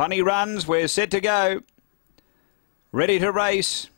Bunny runs. We're set to go. Ready to race.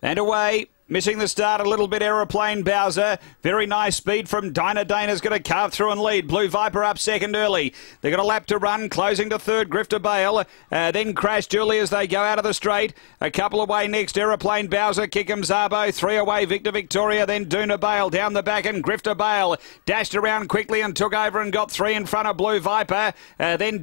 And away. Missing the start a little bit, Aeroplane Bowser. Very nice speed from Dinah Dana's going to carve through and lead. Blue Viper up second early. They've got a lap to run, closing to third, Grifter Bale. Uh, then Crash Julie as they go out of the straight. A couple away next, Aeroplane Bowser, Kickham Zabo. Three away, Victor Victoria, then Duna Bale down the back and Grifter Bale dashed around quickly and took over and got three in front of Blue Viper. Uh, then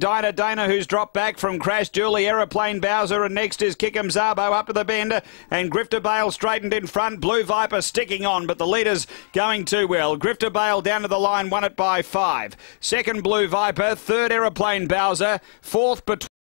Dinah Dana who's dropped back from Crash Julie, Aeroplane Bowser, and next is Kickham Zabo up to the bend and Grifter Bale straightened in front. Blue Viper sticking on, but the leader's going too well. Grifter Bale down to the line, won it by five. Second Blue Viper, third Aeroplane Bowser, fourth between